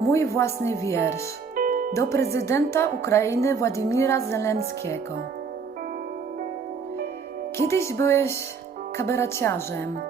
Mój własny wiersz do prezydenta Ukrainy Władimira Zelenskiego. Kiedyś byłeś kabareciarzem,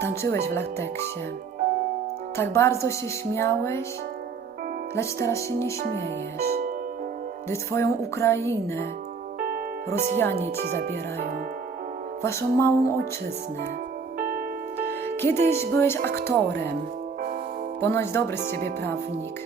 tańczyłeś w lateksie. Tak bardzo się śmiałeś, lecz teraz się nie śmiejesz, gdy twoją Ukrainę Rosjanie ci zabierają, waszą małą ojczyznę. Kiedyś byłeś aktorem, ponoć dobry z ciebie prawnik.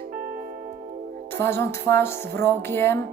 Twarzą twarz z wrogiem,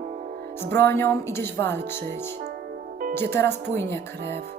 z bronią idziesz walczyć. Gdzie teraz płynie krew,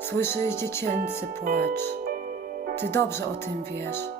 słyszysz dziecięcy płacz. Ty dobrze o tym wiesz,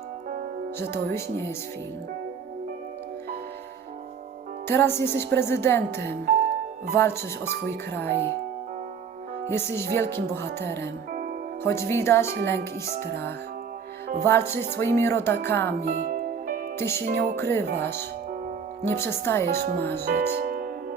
że to już nie jest film. Teraz jesteś prezydentem, walczysz o swój kraj. Jesteś wielkim bohaterem, choć widać lęk i strach. Walczysz swoimi rodakami, ty się nie ukrywasz, nie przestajesz marzyć,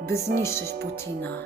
by zniszczyć Putina.